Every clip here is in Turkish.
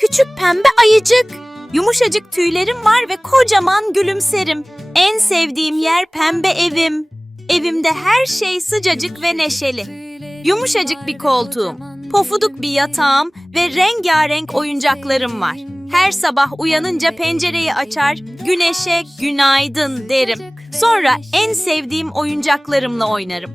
küçük pembe ayıcık. Yumuşacık tüylerim var ve kocaman gülümserim. En sevdiğim yer pembe evim. Evimde her şey sıcacık ve neşeli. Yumuşacık bir koltuğum, pofuduk bir yatağım ve rengarenk oyuncaklarım var. Her sabah uyanınca pencereyi açar, güneşe günaydın derim. Sonra en sevdiğim oyuncaklarımla oynarım.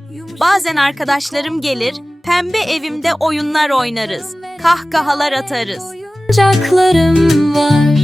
Bazen arkadaşlarım gelir, pembe evimde oyunlar oynarız. Kahkahalar atarız sancaklarım var.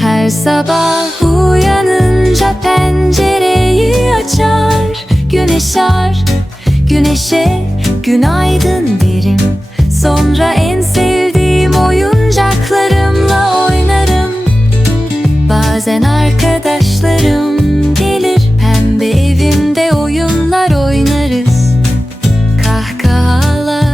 Her sabah uyanınca pencereyi açar. Güneş ar, güneşe günaydın derim. Sonra en sevdiğim oyuncaklarımla oynarım. Bazen arkadaşlarım gelir.